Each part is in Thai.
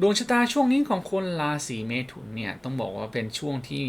ดวงชะตาช่วงนี้ของคนราศีเมถุนเนี่ยต้องบอกว่าเป็นช่วงที่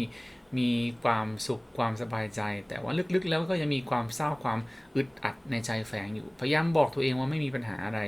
มีความสุขความสบายใจ แต่ว่าลึกๆ แล้วก็ยังมีความเศร้าความอึดอัดในใจแฝงอยู่ พยายามบอกตัวเองว่าไม่มีปัญหาอะไร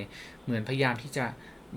เหมือนพยายามที่จะ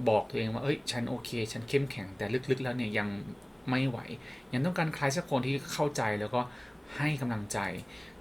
บอกตัวเองว่าเอ้ยฉันโอเค ฉันเข้มแข็งแต่ลึกๆ แล้วเนี่ยยังไม่ไหว ยังต้องการใครสักคนที่เข้าใจแล้วก็ให้กำลังใจ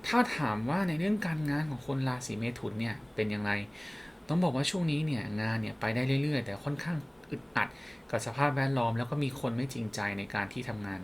ถ้าถามว่าในเรื่องการงานของคนราศีเมถุนเนี่ยเป็นอย่างไร ต้องบอกว่าช่วงนี้เนี่ยงานเนี่ยไปได้เรื่อยๆ แต่ค่อนข้าง อึดอัดกับสภาพแวดล้อม แล้วก็มีคนไม่จริงใจในการที่ทำงาน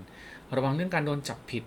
ระวังเรื่องการโดนจับผิด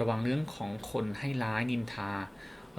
ระวังเรื่องของคนให้ร้ายนินทา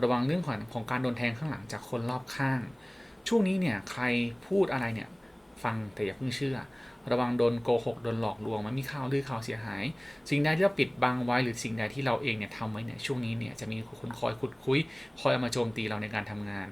ระวังเรื่องของของการโดนแทงข้างหลังจากคนรอบข้าง ช่วงนี้เนี่ยใครพูดอะไรเนี่ยฟังแต่อย่าเพิ่งเชื่อ ระวังโดนโกหกโดนหลอกลวงมันมีข่าวลือข่าวเสียหาย สิ่งใดที่เราปิดบังไว้หรือสิ่งใดที่เราเองเนี่ยทำไว้เนี่ยช่วงนี้เนี่ยจะมีคนคอยขุดคุย คอยเอามาโจมตีเราในการทำงาน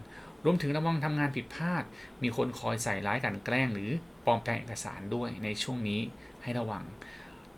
รวมถึงระวังทำงานผิดพลาด มีคนคอยใส่ร้ายกันแกล้ง หรือปลอมแปลงเอกสารด้วยในช่วงนี้ให้ระวัง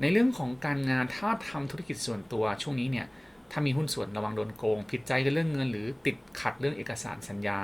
ในเรื่องของการงานถ้าทำธุรกิจส่วนตัวช่วงนี้เนี่ยถ้ามีหุ้นส่วนระวังโดนโกง ผิดใจกันเรื่องเงิน หรือติดขัดเรื่องเอกสารสัญญา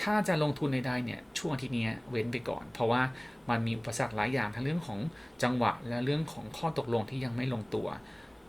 ถ้าจะลงทุนในใดเนี่ยช่วงทิตย์นี้เว้นไปก่อน เพราะว่ามันมีอุปสรรคหลายอย่างทั้งเรื่องของจังหวะและเรื่องของข้อตกลงที่ยังไม่ลงตัว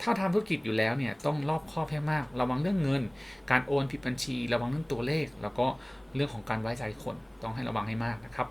ถ้าทำธุรกิจอยู่แล้วเนี่ยต้องรอบคอบให้มาก ระวังเรื่องเงิน การโอนผิดบัญชี ระวังเรื่องตัวเลข แล้วก็ เรื่องของการไว้ใจคนต้องให้ระวังให้มากนะครับ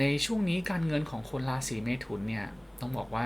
ในช่วงนี้การเงินของคนราศีเมถุนเนี่ยต้องบอกว่า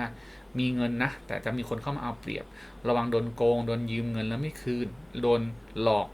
มีเงินนะ แต่จะมีคนเข้ามาเอาเปรียบ ระวังโดนโกง โดนยืมเงินแล้วไม่คืน โดนหลอก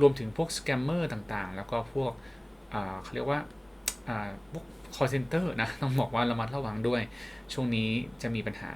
รวมถึงพวกสแกมเมอร์ต่างๆ แล้วก็พวกเขาเรียกว่าอ่าพวก call center นะ ต้องบอกว่าระมัดระวังด้วย ช่วงนี้จะมีปัญหา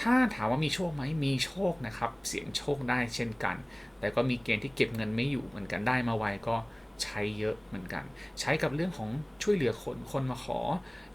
ถ้าถามว่ามีโชคไหม มีโชคนะครับ เสียงโชคได้เช่นกัน แต่ก็มีเกณฑ์ที่เก็บเงินไม่อยู่เหมือนกันได้มาไวก็ ใช้เยอะเหมือนกัน ใช้กับเรื่องของช่วยเหลือคนคนมาขอ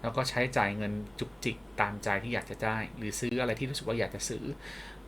แล้วก็ใช้จ่ายเงินจุกจิกตามใจที่อยากจะได้ หรือซื้ออะไรที่รู้สึกว่าอยากจะซื้อ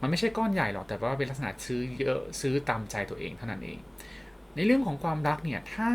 มันไม่ใช่ก้อนใหญ่หรอกแต่ว่าเป็นลักษณะซื้อเยอะซื้อตามใจตัวเองเท่านั้นเอง ในเรื่องของความรักเนี่ยถ้า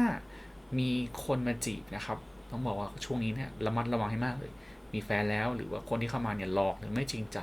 มีคนมาจีบนะครับ ต้องบอกว่าช่วงนี้เนี่ยระมัดระวังให้มากเลย มีแฟนแล้วหรือว่าคนที่เข้ามาเนี่ยหลอกหรือไม่จริงใจ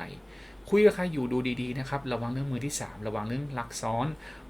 คุยกับใครอยู่ดูดีๆนะครับ ระวังเรื่องมือที่ 3 ระวังเรื่องลักซ้อน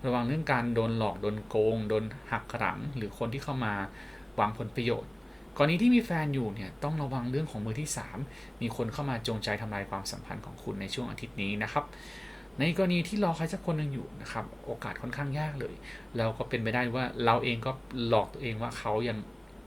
ระวังเรื่องการโดนหลอกโดนโกงโดนหักหลัง หรือคนที่เข้ามาหวังผลประโยชน์กรณีที่มีแฟนอยู่เนี่ยต้องระวังเรื่องของมือที่ 3 มีคนเข้ามาจงใจทำลายความสัมพันธ์ของคุณในช่วงอาทิตย์นี้นะครับ ในกรณีที่รอใครสักคนหนึ่งอยู่นะครับ โอกาสค่อนข้างยากเลยแล้วก็เป็นไปได้ว่าเราเองก็หลอกตัวเองว่าเขายัง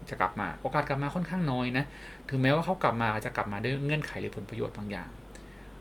จะกลับมา โอกาสกลับมาค่อนข้างน้อยนะ ถึงแม้ว่าเขากลับมาจะกลับมาด้วยเงื่อนไขหรือผลประโยชน์บางอย่าง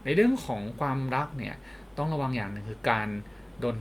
ในเรื่องของความรักเนี่ยต้องระวังอย่างหนึ่งคือการโดน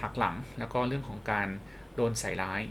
หักหลัง แล้วก็เรื่องของการโดนใส่ร้าย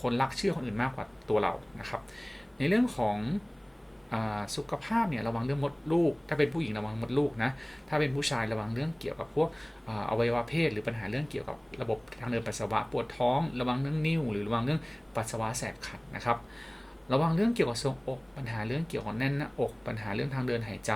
คนรักเชื่อคนอื่นมากกว่าตัวเรานะครับ ในเรื่องของ สุขภาพเนี่ยระวังเรื่องมดลูก ถ้าเป็นผู้หญิงระวังมดลูกนะ ถ้าเป็นผู้ชายระวังเรื่องเกี่ยวกับพวกอวัยวะเพศ หรือปัญหาเรื่องเกี่ยวกับระบบทางเดินปัสสาวะปวดท้อง ระวังเรื่องนิ่วหรือระวังเรื่องปัสสาวะแสบขัดนะครับ ระวังเรื่องเกี่ยวกับทรงอก ปัญหาเรื่องเกี่ยวกับแน่นหน้าอก ปัญหาเรื่องทางเดินหายใจ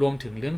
รวมถึงเรื่อง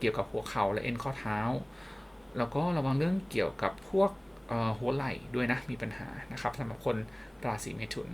เกี่ยวกับหัวเข่าและเอ็นข้อเท้า แล้วก็ระวังเรื่องเกี่ยวกับพวกหัวไหล่ด้วยนะมีปัญหานะครับสำหรับคนราศีเมถุน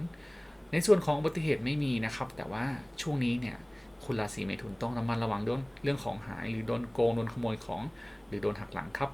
ในส่วนของอุบัติเหตุไม่มีนะครับ แต่ว่าช่วงนี้เนี่ยคุณราศีเมถุนต้องระมัดระวังเรื่องเรื่องของหายหรือโดนโกงโดนขโมยของ หรือโดนหักหลังครับ